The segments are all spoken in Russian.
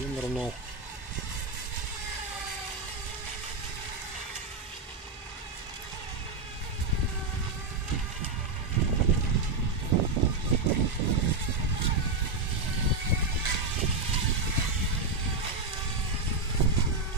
Один нырнул.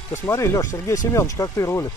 Ты смотри, Леш, Сергей Семенович, как ты рулит.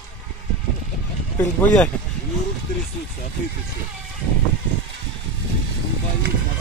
Перед буями. У него руки трясутся, а ты-то что?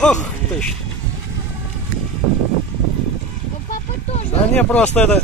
Ох ты ж. Ну, папа тоже. Да не, просто это...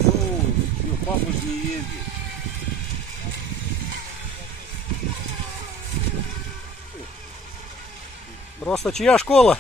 Папа же не ездит. Просто чья школа?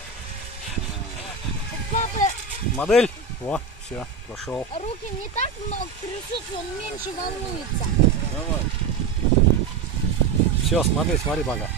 У папы Модель? Во, все, прошел. руки не так много трясутся, он меньше волнуется. Давай. Все, смотри, смотри, бога.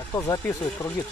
А кто записывает круги?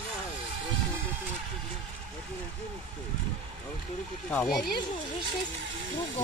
А, вон.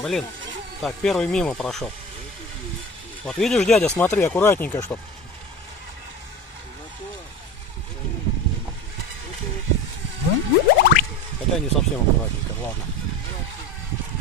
Блин. Так, первый мимо прошел. Вот видишь, дядя, смотри, аккуратненько, чтоб. Хотя не совсем аккуратненько, ладно.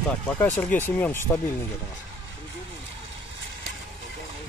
Так, пока Сергей Семенович стабильно идет у нас.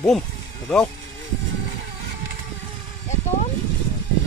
Бум! Видал?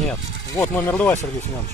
Нет. Вот номер два, Сергей Семенович.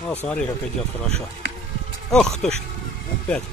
Ну, смотри, как идет хорошо. Ох ты ж, опять.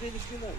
Денег не надо.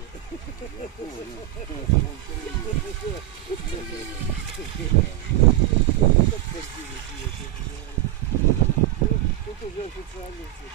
Тут уже официально все.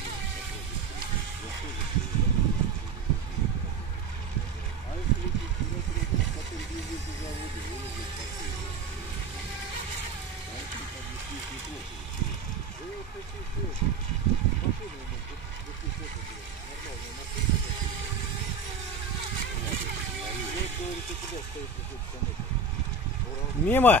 Мимо.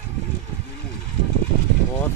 Вот.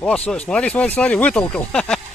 О, смотри, смотри, смотри, вытолкал.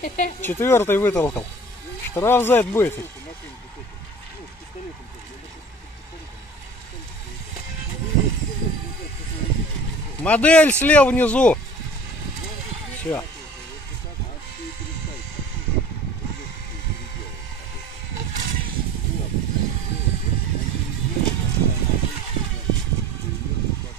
Четвертый вытолкал. Штраф за это будет. Модель слева внизу. Все.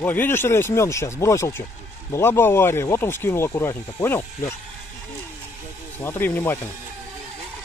Во, видишь, Сергей Семенович сейчас бросил что? Была бы авария. Вот он скинул аккуратненько. Понял, Леш? Смотри внимательно.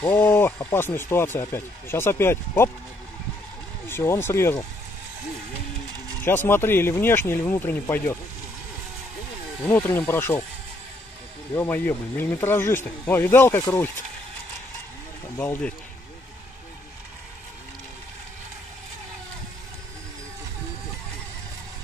О, опасная ситуация опять. Сейчас опять. Оп. Все, он срезал. Сейчас смотри, или внешний, или внутренний пойдет. Внутренним прошел. Ё-моё, блин, миллиметражисты. О, видал, как рулит? Обалдеть.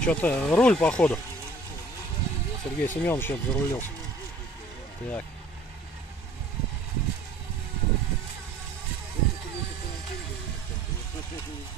Что-то руль, походу. Сергей Семенович что-то зарулился. Так.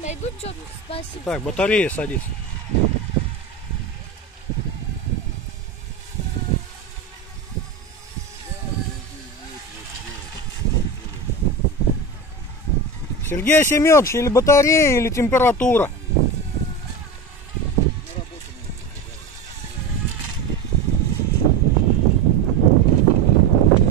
Пойду четко, спасибо. Так, батарея садится. Сергей Семенович, или батарея, или температура?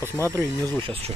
Посмотри внизу сейчас что.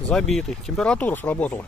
Забитый. Температура сработала.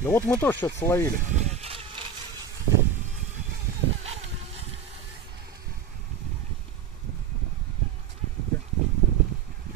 Да вот мы тоже что-то словили.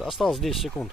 Осталось 10 секунд.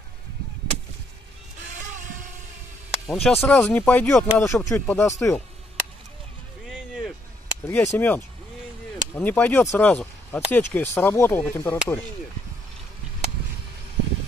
Он сейчас сразу не пойдет, надо, чтобы чуть подостыл. Финиш! Сергей Семенович! Он не пойдет сразу. Отсечка сработала по температуре.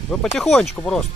Вы потихонечку просто.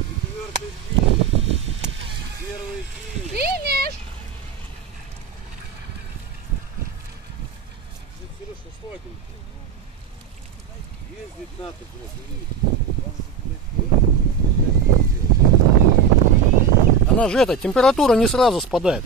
Она же это, температура не сразу спадает,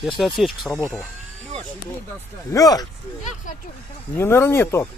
если отсечка сработала. Леш, иди достань. Леш, Я хочу. не нырни ток.